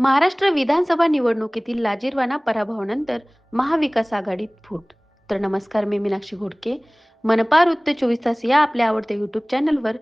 महाराष्ट्र विधानसभा निवडणुकीतील लाजिरवाना पराभवानंतर महाविकास आघाडीत फूट. तर नमस्कार मी मीनाक्षी घोडके. मनपा वृत्त चोवीस तास या आपल्या आवडत्या युट्यूब चॅनलवर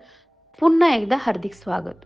पुन्हा एकदा हार्दिक स्वागत.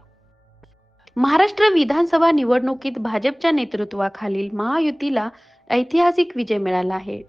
महाराष्ट्र विधानसभा निवडणुकीत भाजपच्या नेतृत्वाखालील महायुतीला ऐतिहासिक विजय मिळाला आहे.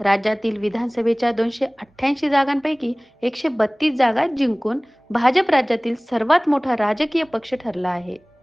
राज्यातील विधानसभेच्या दोनशे अठ्ठ्याऐंशी जागांपैकी एकशे बत्तीस जागा जिंकून भाजप राज्यातील सर्वात मोठा राजकीय पक्ष ठरला आहे.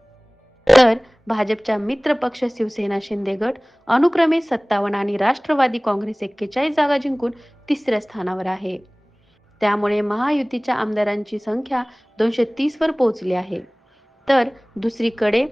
तर भाजपच्या मित्र पक्ष शिवसेना शिंदे गट अनुक्रमे सत्तावन्न आणि राष्ट्रवादी काँग्रेस एक्केचाळीस जागा जिंकून तिसऱ्या स्थानावर आहे. त्यामुळे महायुतीच्या आमदारांची संख्या दोनशे तीस वर पोहोचली आहे. तर दुसरीकडे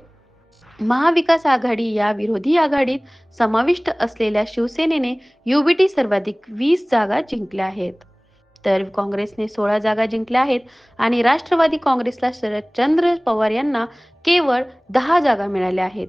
महाविकास आघाडी या विरोधी आघाडीत समाविष्ट असलेल्या शिवसेनेने युबीटी सर्वाधिक वीस जागा जिंकल्या आहेत. तर काँग्रेसने सोळा जागा जिंकल्या आहेत आणि राष्ट्रवादी काँग्रेसला शरदचंद्र पवार यांना केवळ दहा जागा मिळाल्या आहेत.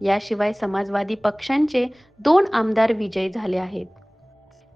याशिवाय समाजवादी पक्षांचे दोन आमदार विजयी झाले आहेत.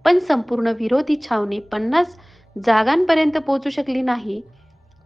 पण संपूर्ण विरोधी छावणी पन्नास जागांपर्यंत पोहोचू शकली नाही.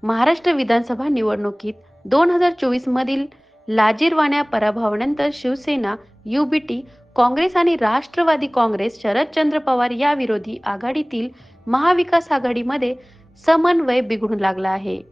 महाराष्ट्र विधानसभा निवडणुकीत दोन हजार चोवीस मधील लाजीरवाण्या पराभवानंतर शिवसेना युबीटी काँग्रेस आणि राष्ट्रवादी काँग्रेस शरदचंद्र पवार या विरोधी आघाडीतील महाविकास आघाडीमध्ये समन्वय बिघडू लागला आहे.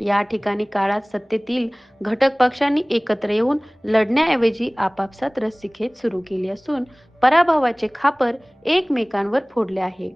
या ठिकाणी काळात सत्तेतील घटक पक्षांनी एकत्र येऊन लढण्याऐवजी आपापसात रस्सीखेच सुरू केली असून पराभवाचे खापर एकमेकांवर फोडले आहे.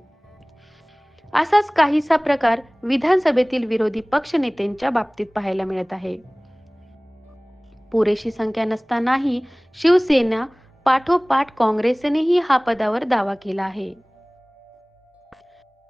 असाच काहीसा प्रकार विधानसभेतील विरोधी पक्षनेत्यांच्या बाबतीत पाहायला मिळत आहे. पुरेशी संख्या नसतानाही शिवसेना पाठोपाठ काँग्रेसनेही हा पदावर दावा केला आहे.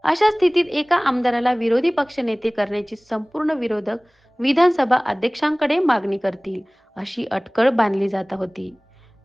अशा स्थितीत एका आमदाराला विरोधी पक्षनेते करण्याची संपूर्ण विरोधक विधानसभा अध्यक्षांकडे मागणी करतील अशी अटकळ बांधली जात होती.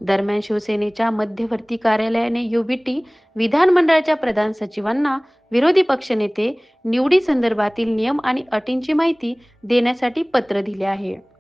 दरम्यान शिवसेनेच्या मध्यवर्ती कार्यालयाने युबीटी विधानमंडळाच्या प्रधान सचिवांना विरोधी पक्षनेते निवडी संदर्भातील नियम आणि अटींची माहिती देण्यासाठी पत्र दिले आहे.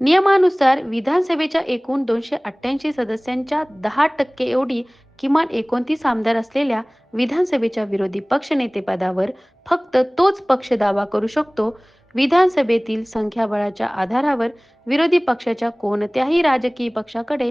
नियमानुसार विधानसभेच्या एकूण दोनशे अठ्ठ्याऐंशी सदस्यांच्या दहा टक्के एवढी किमान एकोणतीस आमदार असलेल्या विधानसभेच्या विरोधी पक्षनेतेपदावर फक्त तोच पक्ष दावा करू शकतो. विधानसभेतील संख्याबळाच्या आधारावर विरोधी पक्षाच्या कोणत्याही राजकीय पक्षाकडे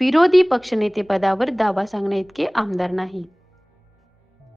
विरोधी पक्षनेतेपदावर दावा सांगण्या इतके आमदार नाही.